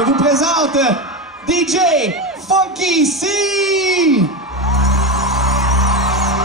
Je vous présente DJ Funky C.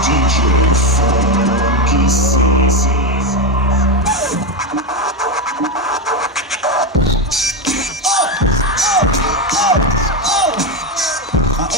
DJ Funky C.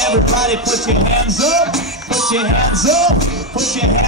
Everybody put your hands up, put your hands up, put your hands up,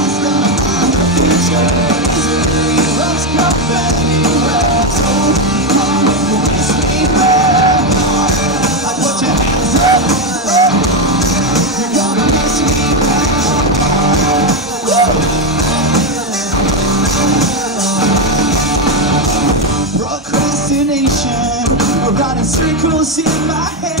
circles in my head.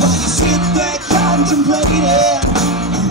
While you sit there contemplating,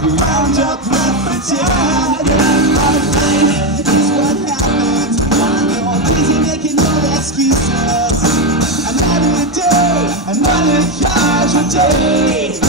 you round up left for dead. This is what happened. You're busy making no excuses. Another day, another casualty.